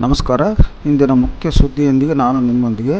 ನಮಸ್ಕಾರ. ಇಂದಿನ ಮುಖ್ಯ ಸುದ್ದಿಯೊಂದಿಗೆ ನಾನು ನಿಮ್ಮೊಂದಿಗೆ,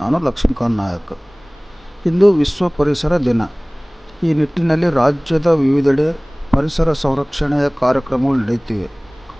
ನಾನು ಲಕ್ಷ್ಮೀಕಾಂತ್ ನಾಯಕ್. ಇಂದು ವಿಶ್ವ ಪರಿಸರ ದಿನ. ಈ ನಿಟ್ಟಿನಲ್ಲಿ ರಾಜ್ಯದ ವಿವಿಧೆಡೆ ಪರಿಸರ ಸಂರಕ್ಷಣೆಯ ಕಾರ್ಯಕ್ರಮಗಳು ನಡೆಯುತ್ತಿವೆ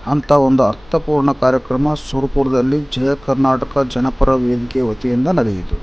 ಅಂಥ ಒಂದು ಅರ್ಥಪೂರ್ಣ ಕಾರ್ಯಕ್ರಮ ಸುರಪುರದಲ್ಲಿ ಜಯ ಕರ್ನಾಟಕ ಜನಪರ ವೇದಿಕೆ ವತಿಯಿಂದ ನಡೆಯಿತು.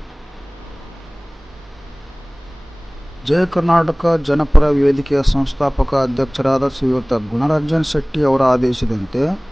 ಜಯ ಕರ್ನಾಟಕ ಜನಪರ ವೇದಿಕೆಯ ಸಂಸ್ಥಾಪಕ ಅಧ್ಯಕ್ಷರಾದ ಶ್ರೀಯುತ ಗುಣರಂಜನ್ ಶೆಟ್ಟಿ ಅವರ ಆದೇಶದಂತೆ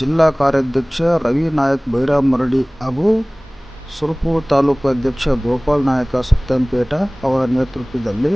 ಜಿಲ್ಲಾ ಕಾರ್ಯಾಧ್ಯಕ್ಷ ರವಿ ನಾಯಕ್ ಬೈರಾಮರಡಿ ಹಾಗೂ ಸುರಪುರ ತಾಲೂಕು ಅಧ್ಯಕ್ಷ ಗೋಪಾಲ್ ನಾಯಕ ಸತ್ಯಂಪೇಟ ಅವರ ನೇತೃತ್ವದಲ್ಲಿ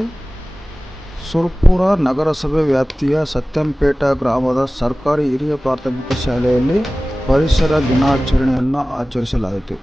ಸುರಪುರ ನಗರಸಭೆ ವ್ಯಾಪ್ತಿಯ ಸತ್ಯಂಪೇಟ ಗ್ರಾಮದ ಸರ್ಕಾರಿ ಹಿರಿಯ ಪ್ರಾಥಮಿಕ ಶಾಲೆಯಲ್ಲಿ ಪರಿಸರ ದಿನಾಚರಣೆಯನ್ನು ಆಚರಿಸಲಾಯಿತು.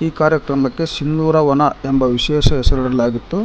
ಈ ಕಾರ್ಯಕ್ರಮಕ್ಕೆ ಸಿಂಧೂರ ವನ ಎಂಬ ವಿಶೇಷ ಹೆಸರಿಡಲಾಗಿತ್ತು.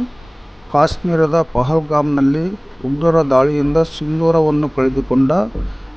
ಕಾಶ್ಮೀರದ ಪಹಲ್ಗಾಮ್ನಲ್ಲಿ ಉಗ್ರರ ದಾಳಿಯಿಂದ ಸಿಂಧೂರವನ್ನು ಕಳೆದುಕೊಂಡ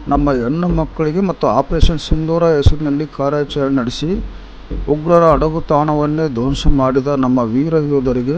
ನಮ್ಮ ಹೆಣ್ಣು ಮಕ್ಕಳಿಗೆ ಮತ್ತು ಆಪರೇಷನ್ ಸಿಂಧೂರ ಹೆಸರಿನಲ್ಲಿ ಕಾರ್ಯಾಚರಣೆ ನಡೆಸಿ, ಉಗ್ರರ ಅಡಗುತಾಣವನ್ನೇ ಧ್ವಂಸ ಮಾಡಿದ ನಮ್ಮ ವೀರ ಯೋಧರಿಗೆ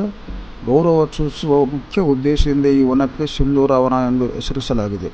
ಗೌರವ ಸೂಚಿಸುವ ಮುಖ್ಯ ಉದ್ದೇಶದಿಂದ ಈ ವನಕ್ಕೆ ಸಿಂಧೂರ ವನ ಎಂದು ಹೆಸರಿಸಲಾಗಿದೆ.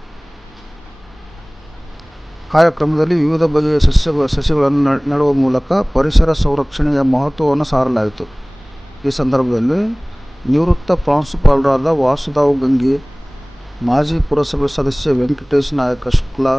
ಕಾರ್ಯಕ್ರಮದಲ್ಲಿ ವಿವಿಧ ಬಗೆಯ ಸಸ್ಯ ಸಸ್ಯಗಳನ್ನು ನ- ನೆಡುವ ಮೂಲಕ ಪರಿಸರ ಸಂರಕ್ಷಣೆಯ ಮಹತ್ವವನ್ನು ಸಾರಲಾಯಿತು. ಈ ಸಂದರ್ಭದಲ್ಲಿ ನಿವೃತ್ತ ಪ್ರಾಂಶುಪಾಲರಾದ ವಾಸುದೇವ ಗಂಗಿ ಮಾಜಿ ಪುರಸಭೆ ಸದಸ್ಯ ವೆಂಕಟೇಶ್ ನಾಯಕ ಶುಕ್ಲಾ,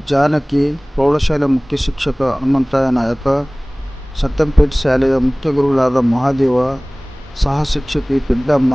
ಜಾನಕಿ ಪ್ರೌಢಶಾಲೆ ಮುಖ್ಯ ಶಿಕ್ಷಕ ಹನುಮಂತರಾಯ ನಾಯಕ ಸತ್ಯಂಪೇಟೆ ಶಾಲೆಯ ಮುಖ್ಯ ಗುರುಗಳಾದ ಮಹಾದೇವ ಸಹ ಶಿಕ್ಷಕಿ ಪೆದ್ದಮ್ಮ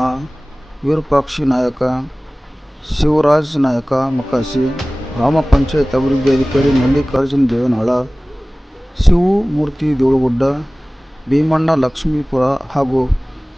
ವಿರೂಪಾಕ್ಷಿ ನಾಯಕ ಶಿವರಾಜ್ ನಾಯಕ ಮಕಾಸಿ ಗ್ರಾಮ ಪಂಚಾಯತ್ ಅಭಿವೃದ್ಧಿ ಅಧಿಕಾರಿ ಮಲ್ಲಿಕಾರ್ಜುನ ದೇವನಹಳ ಶಿವಮೂರ್ತಿ ದೇವಳಗುಡ್ಡ ಭೀಮಣ್ಣ ಲಕ್ಷ್ಮೀಪುರ ಹಾಗೂ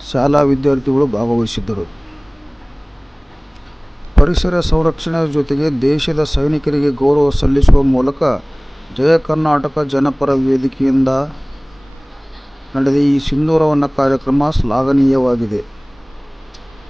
ಶಾಲಾ ವಿದ್ಯಾರ್ಥಿಗಳು ಭಾಗವಹಿಸಿದ್ದರು. ಪರಿಸರ ಸಂರಕ್ಷಣೆಯ ಜೊತೆಗೆ ದೇಶದ ಸೈನಿಕರಿಗೆ ಗೌರವ ಸಲ್ಲಿಸುವ ಮೂಲಕ ಜಯ ಕರ್ನಾಟಕ ಜನಪರ ವೇದಿಕೆಯಿಂದ ನಡೆದ ಈ ಸಿಂಧೂರವನ್ನ ಕಾರ್ಯಕ್ರಮ ಶ್ಲಾಘನೀಯವಾಗಿದೆ.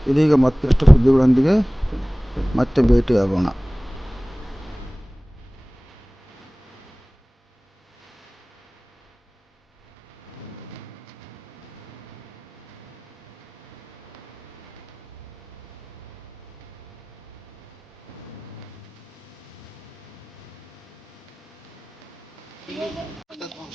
ಇದೀಗ ಮತ್ತಷ್ಟು ಸುದ್ದಿಗಳೊಂದಿಗೆ ಮತ್ತೆ ಭೇಟಿಯಾಗೋಣ.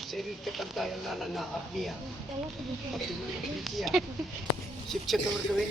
ಸೇರಿರ್ತಕ್ಕಂಥ ಎಲ್ಲ ನನ್ನ ಆತ್ಮೀಯ ಮತ್ತು ಶಿಕ್ಷಕ ವರ್ಗವೇ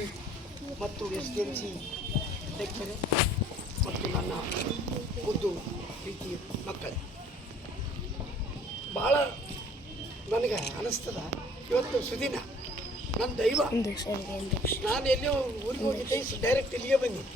ಮತ್ತು ಎಸ್ ಎಲ್ ಸಿ ಅಧ್ಯಕ್ಷರೇ ಮತ್ತು ನನ್ನ ಮುದ್ದು ಪ್ರೀತಿ ಮಕ್ಕಳೇ ಭಾಳ ನನಗೆ ಅನಿಸ್ತದ ಇವತ್ತು ಸುದಿನ ನನ್ನ ದೈವ ನಾನು ಎಲ್ಲಿಯೋ ಊರಿಗೆ ಹೋಗಿದ್ದೆ ಡೈರೆಕ್ಟ್ ಇಲ್ಲಿಗೆ ಬಂದಿದ್ದೆ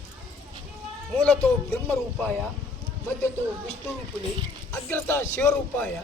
ಮೂಲತೋ ಬ್ರಹ್ಮರೂಪಾಯ ಮಧ್ಯತೋ ವಿಷ್ಣು ರೂಪಿಣಿ ಅಗ್ರತ ಶಿವರೂಪಾಯ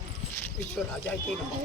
ವಿಶ್ವರಾಜಾಯತೆ ನಮಃ.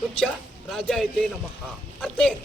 ವೃಕ್ಷ ರಾಜಾಯತೆ ನಮಃ. ಅರ್ಥ ಏನು?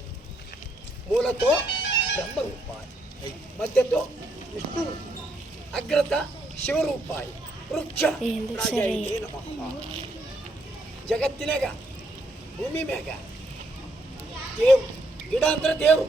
ಮೂಲತೋ ಬ್ರಹ್ಮರೂಪಾಯ. ಮಧ್ಯತೋ ವಿಷ್ಣು ಅಗ್ರತ ಶಿವರೂಪಾಯ. ವೃಕ್ಷ ರಾಜಾಯತೆ ನಮಃ. ಜಗತ್ತಿನಾಗ ಭೂಮಿ ಮ್ಯಾಗ ದೇವ್ ಗಿಡ ಅಂದ್ರೆ ದೇವರು.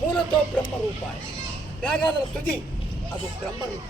ಮೂಲತೋ ಬ್ರಹ್ಮರೂಪಾಯ. ಮ್ಯಾಗಾದ್ರ ತುದಿ. ಅದು ಬ್ರಹ್ಮರೂಪ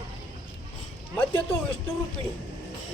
ಮಧ್ಯತೋ ವಿಷ್ಣು ರೂಪಿಣಿ.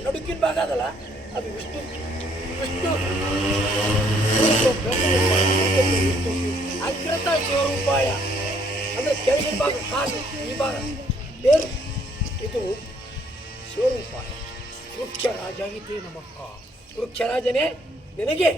ನಡುಕಿನ ಭಾಗ ಅದಲ್ಲ, ಅದು ವಿಷ್ಣು. ವಿಷ್ಣು ಅಕೃತ ಸ್ವರೂಪಾಯ. ಅಂದ್ರೆ ಕೆಳಗಿನ ಭಾಗ, ಕಾಲು, ಈ ಭಾಗ. ಬೇರು. ಇದು ಶಿವರೂಪಾಯ ವೃಕ್ಷರಾಜಾಗಿತೆ ನಮಃ. ವೃಕ್ಷರಾಜನೇ ನಿನಗೆ,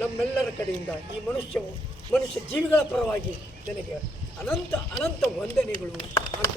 ನಮ್ಮೆಲ್ಲರ ಕಡೆಯಿಂದ ಈ ಮನುಷ್ಯವು ಮನುಷ್ಯ ಜೀವಿಗಳ ಪರವಾಗಿ ನನಗೆ ಅನಂತ ಅನಂತ ವಂದನೆಗಳು ಅಂತ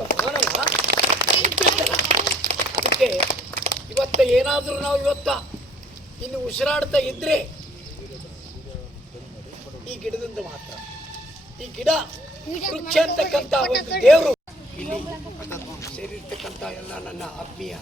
ಏನಾದರೂ ನಾವು ಇವತ್ತ ಇನ್ನು ಉಸಿರಾಡ್ತಾ ಇದ್ರೆ ಈ ಗಿಡದಿಂದ ಮಾತ್ರ. ಈ ಗಿಡ ವೃಕ್ಷ ಅಂತಕ್ಕಂಥ ಒಂದು ದೇವರು. ಇಲ್ಲಿ ಸೇರಿರ್ತಕ್ಕಂಥ ಎಲ್ಲ ನನ್ನ ಆತ್ಮೀಯ